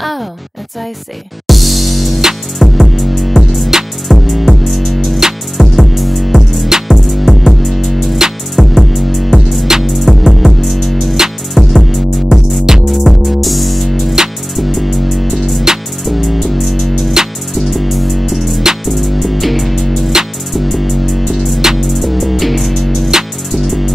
Oh, it's icy.